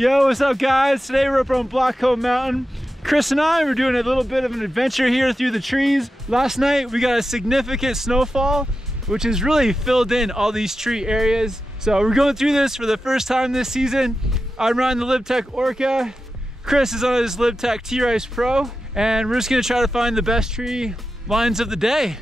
Yo, what's up guys? Today we're up on Blackcomb Mountain. Chris and I, we're doing a little bit of an adventure here through the trees. Last night we got a significant snowfall, which has really filled in all these tree areas. So we're going through this for the first time this season. I'm riding the Lib Tech Orca. Chris is on his Lib Tech T-Rice Pro, and we're just gonna try to find the best tree lines of the day.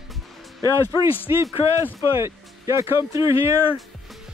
Yeah, it's pretty steep, Chris, but yeah, come through here,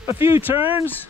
a few turns,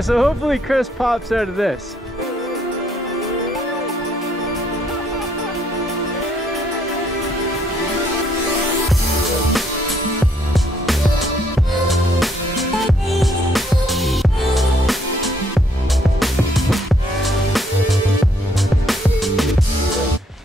right, so hopefully Chris pops out of this.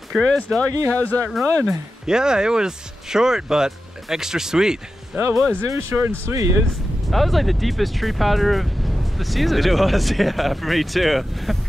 Chris, doggy, how's that run? Yeah, it was short, but extra sweet. That was, it was short and sweet. It was, that was like the deepest tree powder of the season. It was, yeah, for me too.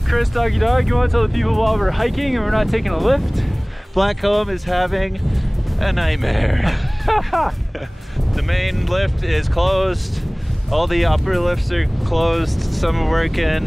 Chris, doggy dog, you want to tell the people while we're hiking and we're not taking a lift? Blackcomb is having a nightmare. the main lift is closed. All the upper lifts are closed. Some are working.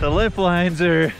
The lift lines are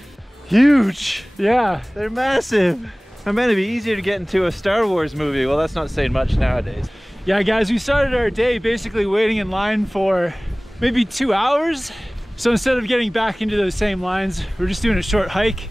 huge. Yeah. They're massive. I meant to be easier to get into a Star Wars movie. Well, that's not saying much nowadays. Yeah, guys, we started our day basically waiting in line for maybe two hours. So instead of getting back into those same lines, we're just doing a short hike.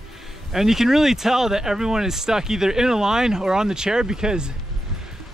And you can really tell that everyone is stuck either in a line or on the chair because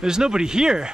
there's nobody here.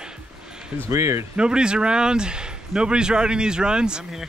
It's weird. Nobody's around. Nobody's riding these runs. I'm here.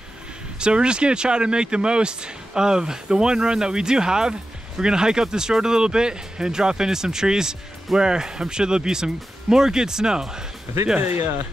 So we're just gonna try to make the most of the one run that we do have. We're gonna hike up this road a little bit and drop into some trees where I'm sure there'll be some more good snow. I think Yeah. the, uh,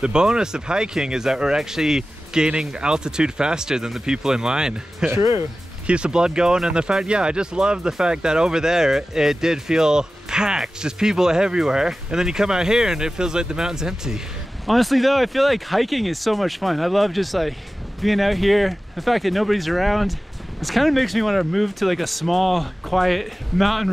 the bonus of hiking is that we're actually gaining altitude faster than the people in line. True. Keeps the blood going and the fact, yeah, I just love the fact that over there it did feel packed, just people everywhere. And then you come out here and it feels like the mountain's empty. Honestly though, I feel like hiking is so much fun. I love just like being out here. The fact that nobody's around. This kind of makes me want to move to like a small, quiet mountain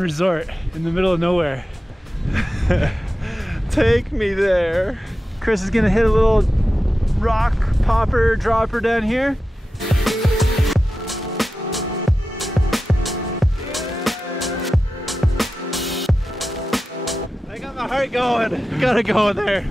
resort in the middle of nowhere. Take me there. Chris is gonna hit a little rock popper dropper down here. I got my heart going. Gotta go there.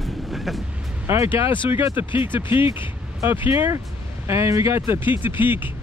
All right guys, so we got the peak to peak up here and we got the peak to peak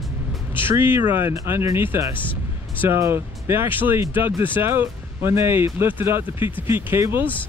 tree run underneath us. So they actually dug this out when they lifted up the peak to peak cables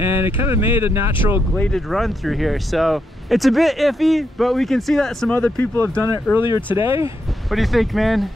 and it kind of made a natural graded run through here. So it's a bit iffy, but we can see that some other people have done it earlier today. What do you think, man?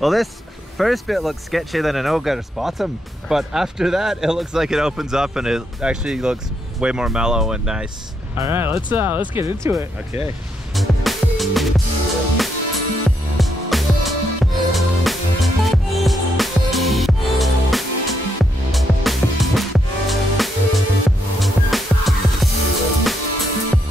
Well, this first bit looks sketchy than an ogre's bottom, but after that, it looks like it opens up and it actually looks way more mellow and nice. All right, let's uh, let's get into it. Okay.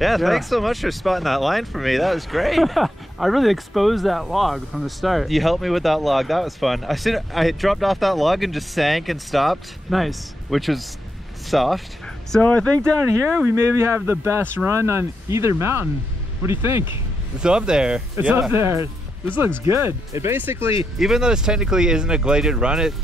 Yeah, Yeah. thanks so much for spotting that line for me. That was great. I really exposed that log from the start. you helped me with that log. That was fun. I seen I dropped off that log and just sank and stopped, Nice. which was soft. So I think down here we maybe have the best run on either mountain. What do you think? It's up there. It's Yeah. up there. This looks good. It basically, even though this technically isn't a graded run, it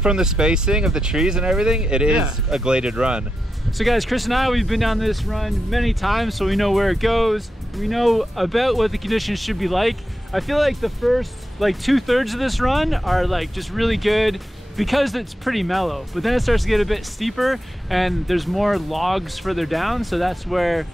from the spacing of the trees and everything, it is Yeah. a graded run. So guys, Chris and I, we've been down this run many times, so we know where it goes. We know about what the conditions should be like. I feel like the first like two thirds of this run are like just really good because it's pretty mellow, but then it starts to get a bit steeper and there's more logs further down. So that's where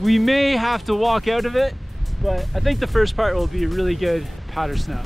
we may have to walk out of it but I think the first part will be really good powder snow.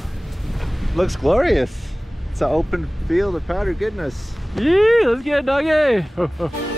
Looks glorious. It's an open field of powder goodness. Yeah, let's get it, doggy.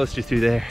coaster through there.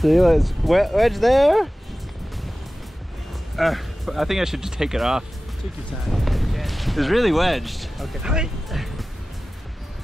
See what's wedge there? Uh, I think I should just take it off. Take your time. It's really wedged. Okay. Hi.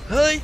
Hi.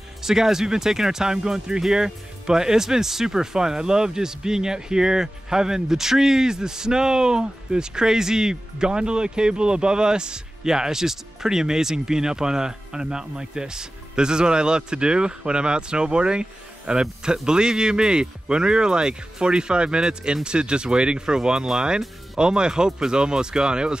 So guys, we've been taking our time going through here, but it's been super fun. I love just being out here, having the trees, the snow, this crazy gondola cable above us. Yeah, it's just pretty amazing being up on a, on a mountain like this. This is what I love to do when I'm out snowboarding. And I believe you me, when we were like 45 minutes into just waiting for one line, all my hope was almost gone. It was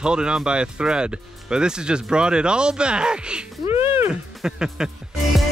holding on by a thread, but this has just brought it all back.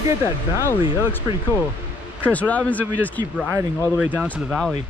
check out that valley. That looks pretty cool. Chris, what happens if we just keep riding all the way down to the valley?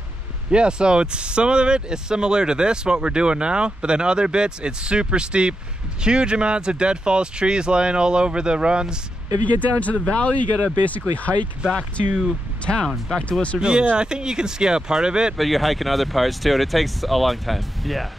Yeah, so it's some of it is similar to this, what we're doing now, but then other bits, it's super steep, huge amounts of deadfalls trees lying all over the runs. If you get down to the valley, you gotta basically hike back to town, back to Whistler Village. Yeah, I think you can ski out part of it, but you're hiking other parts too, and it takes a long time. Yeah.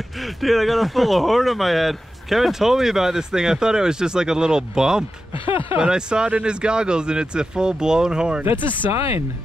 Dude, I got a full horn on my head. Kevin told me about this thing. I thought it was just like a little bump, but I saw it in his goggles and it's a full blown horn. That's a sign.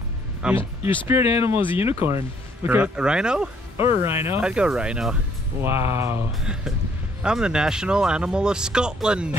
Your, your spirit animal is a unicorn. Look at rhino? or a rhino. I'd go rhino. Wow. I'm the national animal of Scotland.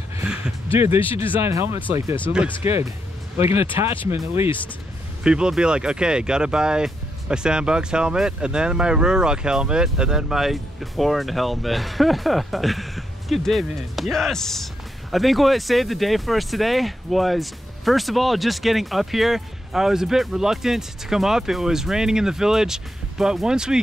Dude, they should design helmets like this. It looks good. Like an attachment at least. People would be like, okay, gotta buy my sandbox helmet, and then my Ruroc helmet, and then my horn helmet. Good day, man. Yes. I think what saved the day for us today was, first of all, just getting up here. I was a bit reluctant to come up. It was raining in the village, but once we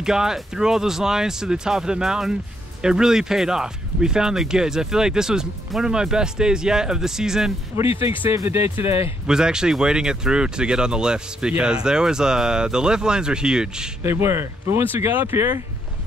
got through all those lines to the top of the mountain, it really paid off. We found the goods. I feel like this was one of my best days yet of the season. What do you think saved the day today? was actually waiting it through to get on the lifts because Yeah. there was a the lift lines were huge. They were. But once we got up here,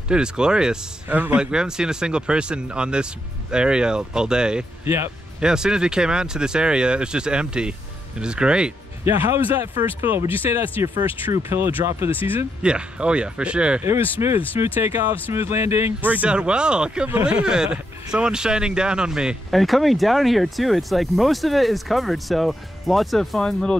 Dude, it's glorious. Like we haven't seen a single person on this area all- all day. yep. Yeah, as soon as we came out into this area, it was just empty. It was great. Yeah, how was that first pillow? Would you say that's your first true pillow drop of the season? Yeah. Oh yeah, for sure. It was smooth. Smooth takeoff, smooth landing. Worked out well. I couldn't believe it. Someone's shining down on me. And coming down here too, it's like most of it is covered. So lots of fun little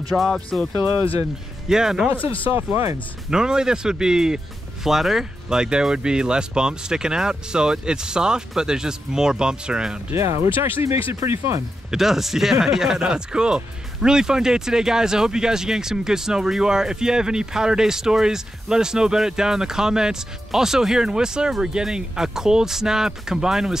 drops, little pillows, and Yeah, lots of soft lines. normally this would be flatter. Like there would be less bumps sticking out. So it, it's soft, but there's just more bumps around. Yeah, which actually makes it pretty fun. It does. Yeah, yeah, no, it's cool. Really fun day today, guys. I hope you guys are getting some good snow where you are. If you have any powder day stories, let us know about it down in the comments. Also, here in Whistler, we're getting a cold snap combined with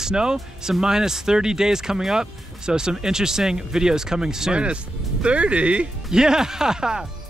snow. Some minus 30 days coming up. So, some interesting videos coming soon. Minus 30. Yeah.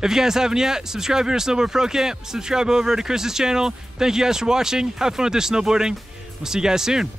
If you guys haven't yet, subscribe here to Snowboard Pro Camp. Subscribe over to Chris's channel. Thank you guys for watching. Have fun with this snowboarding. We'll see you guys soon.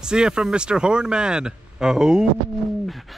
See ya from Mr. Hornman. Oh.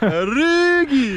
Rigi.